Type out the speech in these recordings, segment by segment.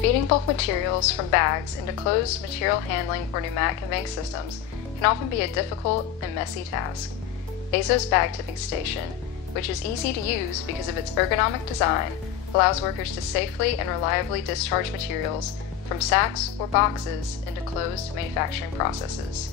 Feeding bulk materials from bags into closed material handling or pneumatic conveying systems can often be a difficult and messy task. Azo's bag tipping station, which is easy to use because of its ergonomic design, allows workers to safely and reliably discharge materials from sacks or boxes into closed manufacturing processes.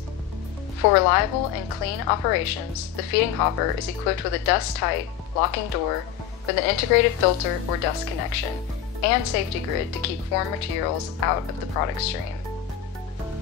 For reliable and clean operations, the feeding hopper is equipped with a dust-tight, locking door with an integrated filter or dust connection and safety grid to keep foreign materials out of the product stream.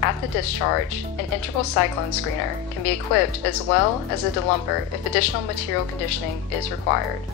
At the discharge, an integral cyclone screener can be equipped as well as a delumper if additional material conditioning is required.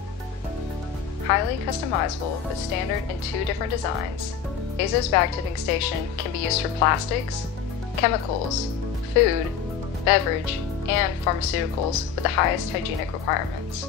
Highly customizable with standard in two different designs, Azo's bag tipping station can be used for plastics, chemicals, food, beverage, and pharmaceuticals with the highest hygienic requirements.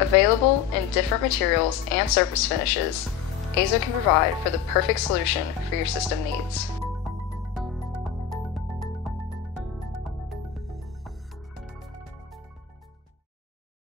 Available in different materials and surface finishes, Azo can provide for the perfect solution for your system needs.